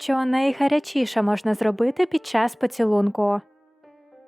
що найгарячіше можна зробити під час поцілунку.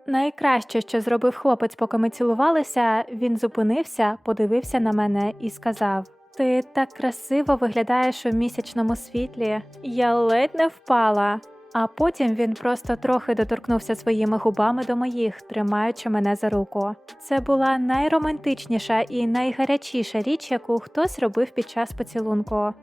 Найкраще, що зробив хлопець, поки ми цілувалися, він зупинився, подивився на мене і сказав: Ти так красиво виглядаєш у місячному світлі. Я ледь не впала. А потім він просто трохи доторкнувся своїми губами до моїх, тримаючи мене за руку. Це була найромантичніша і найгарячіша річ, яку хтось робив під час поцілунку.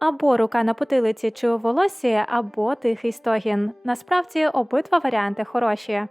Або рука на потилиці чи у волосі, або тихий стогін. Насправді обидва варіанти хороші.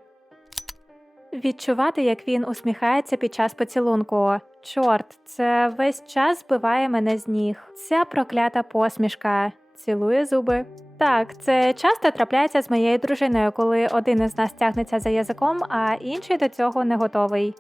Відчувати, як він усміхається під час поцілунку. Чорт, це весь час збиває мене з ніг. Ця проклята посмішка. Цілує зуби. Так, це часто трапляється з моєю дружиною, коли один із нас тягнеться за язиком, а інший до цього не готовий.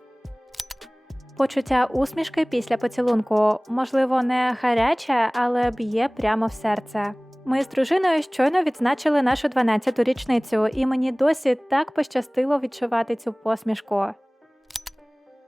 Почуття усмішки після поцілунку, можливо, не гаряче, але б'є прямо в серце. Ми з дружиною щойно відзначили нашу 12-ту річницю, і мені досі так пощастило відчувати цю посмішку.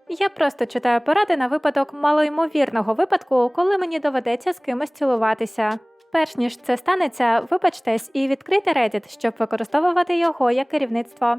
Я просто читаю поради на випадок малоймовірного випадку, коли мені доведеться з кимось цілуватися. Перш ніж це станеться, вибачтесь і відкрийте Reddit, щоб використовувати його як керівництво.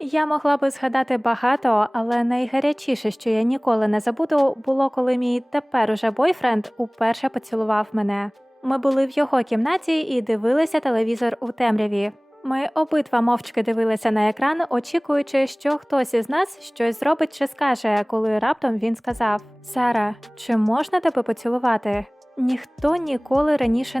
Я могла би згадати багато, але найгарячіше, що я ніколи не забуду, було коли мій тепер уже бойфренд уперше поцілував мене. Ми були в його кімнаті і дивилися телевізор у темряві. Ми обидва мовчки дивилися на екран, очікуючи, що хтось із нас щось зробить чи скаже, коли раптом він сказав: Сара, чи можна тебе поцілувати? Ніхто ніколи раніше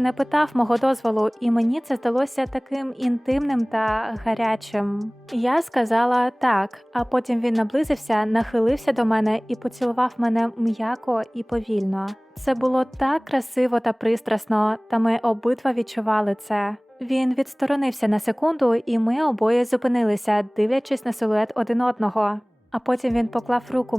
не питав мого дозволу, і мені це здалося таким інтимним та гарячим. Я сказала так, а потім він наблизився, нахилився до мене і поцілував мене м'яко і повільно. Це було так красиво та пристрасно, та ми обидва відчували це. Він відсторонився на секунду, і ми обоє зупинилися, дивлячись на силует один одного. А потім він поклав руку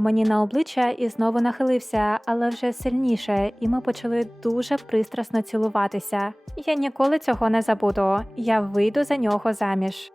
мені на обличчя і знову нахилився, але вже сильніше, і ми почали дуже пристрасно цілуватися. Я ніколи цього не забуду. Я вийду за нього заміж.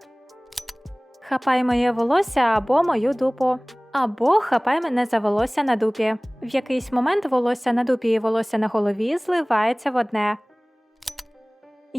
Хапай моє волосся або мою дупу. Або хапай мене за волосся на дупі. В якийсь момент волосся на дупі і волосся на голові зливається в одне.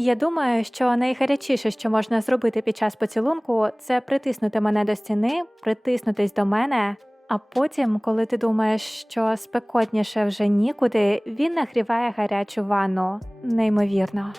Я думаю, що найгарячіше, що можна зробити під час поцілунку, це притиснути мене до стіни, притиснутись до мене, а потім, коли ти думаєш, що спекотніше вже нікуди, він нагріває гарячу ванну. Неймовірно.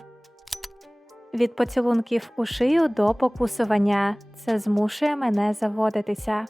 Від поцілунків у шию до покусування це змушує мене заводитися.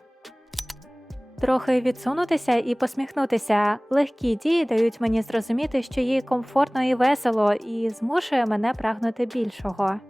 Трохи відсунутися і посміхнутися. Легкі дії дають мені зрозуміти, що їй комфортно і весело, і змушує мене прагнути більшого.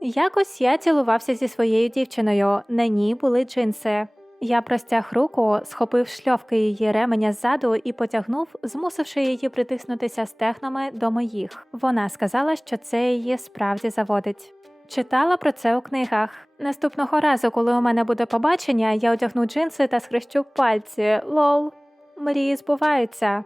Якось я цілувався зі своєю дівчиною, на ній були джинси. Я простяг руку, схопив шльовки її ременя ззаду і потягнув, змусивши її притиснутися стегнами до моїх. Вона сказала, що це її справді заводить. Читала про це у книгах. Наступного разу, коли у мене буде побачення, я одягну джинси та схрещу пальці. Лол. Мрії збуваються.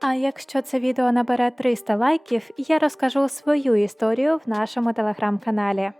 А якщо це відео набере 300 лайків, я розкажу свою історію в нашому телеграм-каналі.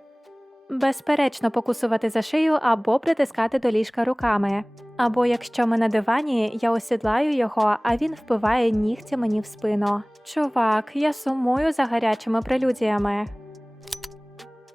Безперечно, покусувати за шию або притискати до ліжка руками. Або якщо ми на дивані, я осідлаю його, а він впиває нігті мені в спину. Чувак, я сумую за гарячими прелюдіями.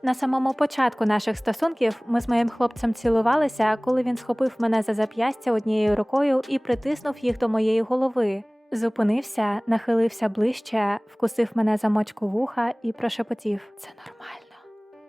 На самому початку наших стосунків ми з моїм хлопцем цілувалися, коли він схопив мене за зап'ястя однією рукою і притиснув їх до моєї голови. Зупинився, нахилився ближче, вкусив мене за мочку вуха і прошепотів Це нормально.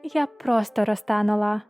Я просто розтанула.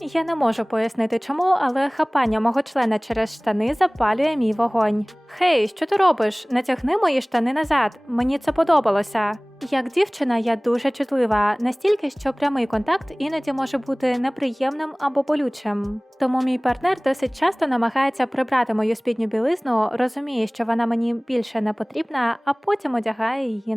Я не можу пояснити чому, але хапання мого члена через штани запалює мій вогонь. Хей, що ти робиш? Натягни мої штани назад. Мені це подобалося. Як дівчина, я дуже чутлива, настільки, що прямий контакт іноді може бути неприємним або болючим. Тому мій партнер досить часто намагається прибрати мою спідню білизну, розуміє, що вона мені більше не потрібна, а потім одягає її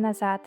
назад.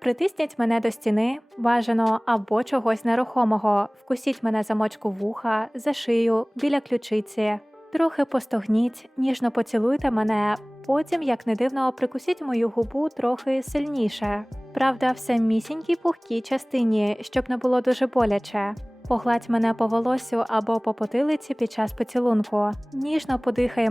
Притисніть мене до стіни, бажано або чогось нерухомого, вкусіть мене за мочку вуха, за шию, біля ключиці. Трохи постогніть, ніжно поцілуйте мене, потім, як не дивно, прикусіть мою губу трохи сильніше. Правда, в самісінькій пухкій частині, щоб не було дуже боляче. Погладь мене по волосю або по потилиці під час поцілунку. Ніжно подихай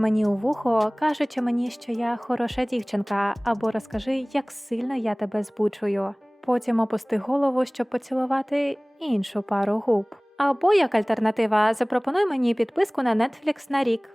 мені у вухо, кажучи мені, що я хороша дівчинка, або розкажи, як сильно я тебе збуджую. Потім опусти голову, щоб поцілувати іншу пару губ. Або як альтернатива, запропонуй мені підписку на Netflix на рік.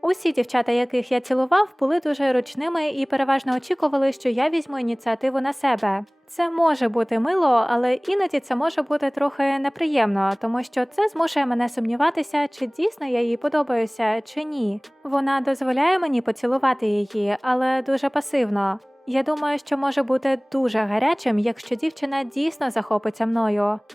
Усі дівчата, яких я цілував, були дуже ручними і переважно очікували, що я візьму ініціативу на себе. Це може бути мило, але іноді це може бути трохи неприємно, тому що це змушує мене сумніватися, чи дійсно я їй подобаюся, чи ні. Вона дозволяє мені поцілувати її, але дуже пасивно. Я думаю, що може бути дуже гарячим, якщо дівчина дійсно захопиться мною.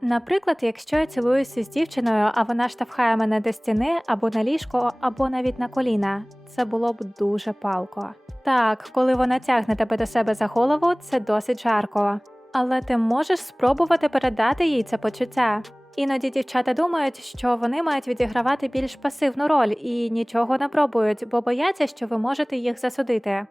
Наприклад, якщо я цілуюся з дівчиною, а вона штовхає мене до стіни або на ліжко, або навіть на коліна, це було б дуже палко. Так, коли вона тягне тебе до себе за голову, це досить жарко. Але ти можеш спробувати передати їй це почуття. Іноді дівчата думають, що вони мають відігравати більш пасивну роль і нічого не пробують, бо бояться, що ви можете їх засудити.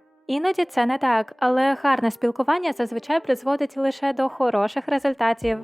Іноді це не так, але гарне спілкування зазвичай призводить лише до хороших результатів.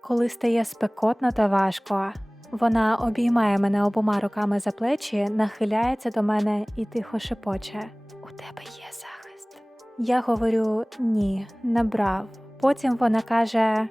Коли стає спекотно та важко, вона обіймає мене обома руками за плечі, нахиляється до мене і тихо шепоче: У тебе є захист. Я говорю ні, не брав. Потім вона каже: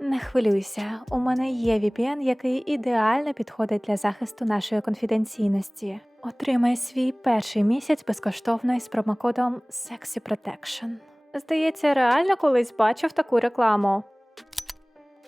Не хвилюйся, у мене є VPN, який ідеально підходить для захисту нашої конфіденційності. Отримай свій перший місяць безкоштовно із промокодом Sexy Protection. Здається, реально колись бачив таку рекламу.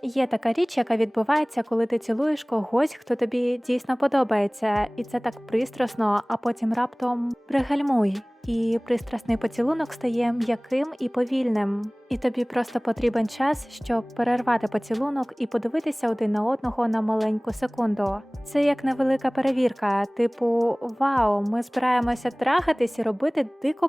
Є така річ, яка відбувається, коли ти цілуєш когось, хто тобі дійсно подобається, і це так пристрасно, а потім раптом пригальмуй, і пристрасний поцілунок стає м'яким і повільним. І тобі просто потрібен час, щоб перервати поцілунок і подивитися один на одного на маленьку секунду. Це як невелика перевірка, типу Вау, ми збираємося трахатись і робити дико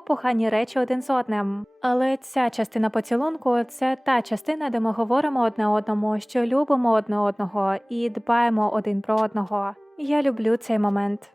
погані речі один з одним. Але ця частина поцілунку це та частина, де ми говоримо одне одному, що любимо одне одного і дбаємо один про одного. Я люблю цей момент.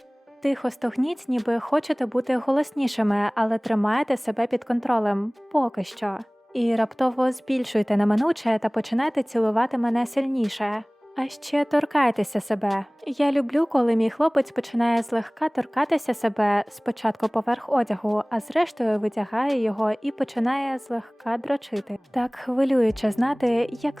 Тихо стогніть, ніби хочете бути голоснішими, але тримаєте себе під контролем поки що. І раптово збільшуйте неминуче та починайте цілувати мене сильніше. А ще торкайтеся себе. Я люблю, коли мій хлопець починає злегка торкатися себе спочатку поверх одягу, а зрештою витягає його і починає злегка дрочити. Так хвилююче знати, як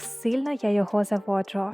сильно я його заводжу.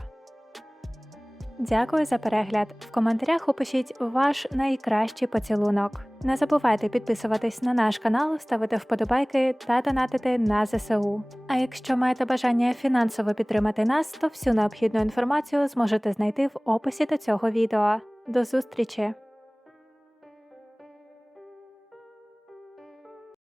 Дякую за перегляд. В коментарях опишіть ваш найкращий поцілунок. Не забувайте підписуватись на наш канал, ставити вподобайки та донатити на ЗСУ. А якщо маєте бажання фінансово підтримати нас, то всю необхідну інформацію зможете знайти в описі до цього відео. До зустрічі!